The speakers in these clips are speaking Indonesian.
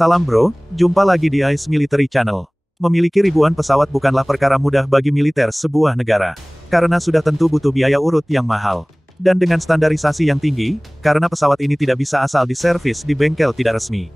Salam bro, jumpa lagi di Ice Military Channel. Memiliki ribuan pesawat bukanlah perkara mudah bagi militer sebuah negara. Karena sudah tentu butuh biaya urut yang mahal. Dan dengan standarisasi yang tinggi, karena pesawat ini tidak bisa asal diservis di bengkel tidak resmi.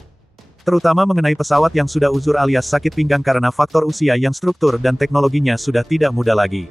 Terutama mengenai pesawat yang sudah uzur alias sakit pinggang karena faktor usia yang struktur dan teknologinya sudah tidak muda lagi.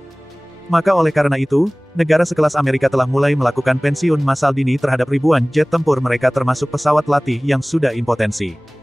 Maka oleh karena itu, negara sekelas Amerika telah mulai melakukan pensiun massal dini terhadap ribuan jet tempur mereka termasuk pesawat latih yang sudah impotensi.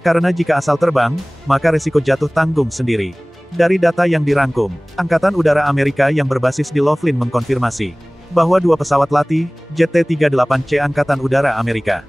Karena jika asal terbang, maka resiko jatuh tanggung sendiri. Dari data yang dirangkum, Angkatan Udara Amerika yang berbasis di Laughlin mengkonfirmasi bahwa dua pesawat latih, jet T-38C Angkatan Udara Amerika,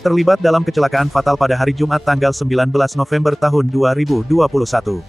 terlibat dalam kecelakaan fatal pada hari Jumat tanggal 19 November tahun 2021.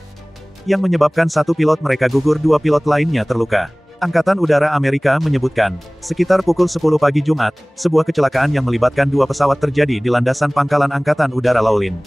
Yang menyebabkan satu pilot mereka gugur dua pilot lainnya terluka. Angkatan Udara Amerika menyebutkan, sekitar pukul 10 pagi Jumat, sebuah kecelakaan yang melibatkan dua pesawat terjadi di landasan pangkalan Angkatan Udara Laulin.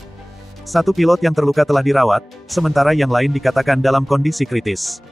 Satu pilot yang terluka telah dirawat, sementara yang lain dikatakan dalam kondisi kritis.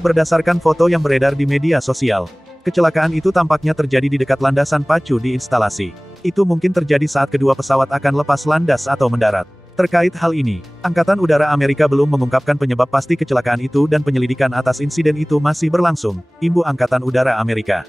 Berdasarkan foto yang beredar di media sosial, kecelakaan itu tampaknya terjadi di dekat landasan pacu di instalasi. Itu mungkin terjadi saat kedua pesawat akan lepas landas atau mendarat. Terkait hal ini, Angkatan Udara Amerika belum mengungkapkan penyebab pasti kecelakaan itu dan penyelidikan atas insiden itu masih berlangsung, imbu Angkatan Udara Amerika.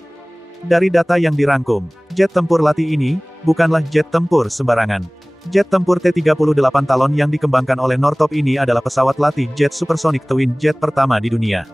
Dari data yang dirangkum, jet tempur latih ini, bukanlah jet tempur sembarangan. Jet tempur T-38 Talon yang dikembangkan oleh Northrop ini adalah pesawat latih jet supersonic twin jet pertama di dunia.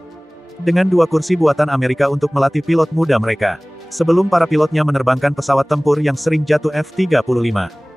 Dengan dua kursi buatan Amerika untuk melatih pilot muda mereka. Sebelum para pilotnya menerbangkan pesawat tempur yang sering jatuh F-35.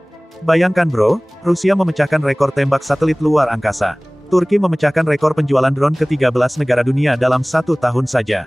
Bayangkan bro, Rusia memecahkan rekor tembak satelit luar angkasa. Turki memecahkan rekor penjualan drone ke-13 negara dunia dalam satu tahun saja.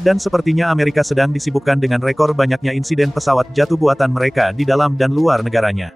Dan sepertinya Amerika sedang disibukkan dengan rekor banyaknya insiden pesawat jatuh buatan mereka di dalam dan luar negaranya.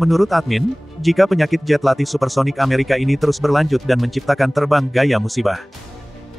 Menurut admin, jika penyakit jet latih supersonik Amerika ini terus berlanjut dan menciptakan terbang gaya musibah,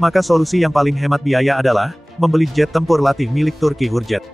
maka solusi yang paling hemat biaya adalah membeli jet tempur latih milik Turki Hurjet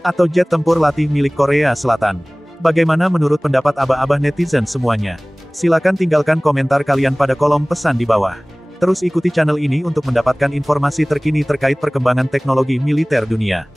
atau jet tempur latih milik Korea Selatan. Bagaimana menurut pendapat abah-abah netizen semuanya? Silakan tinggalkan komentar kalian pada kolom pesan di bawah. Terus ikuti channel ini untuk mendapatkan informasi terkini terkait perkembangan teknologi militer dunia.